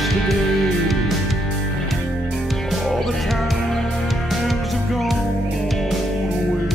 yesterday. All the times have gone away.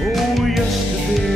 Oh, yesterday.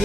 All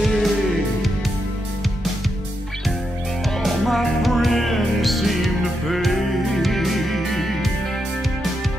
my friends seem to fade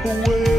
away.